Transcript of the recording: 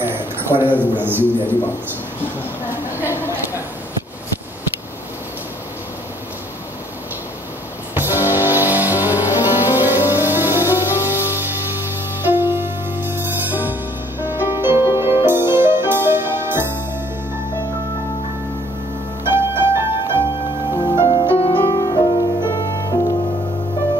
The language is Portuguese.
é, a qualidade do Brasil de animal.